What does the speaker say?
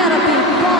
gotta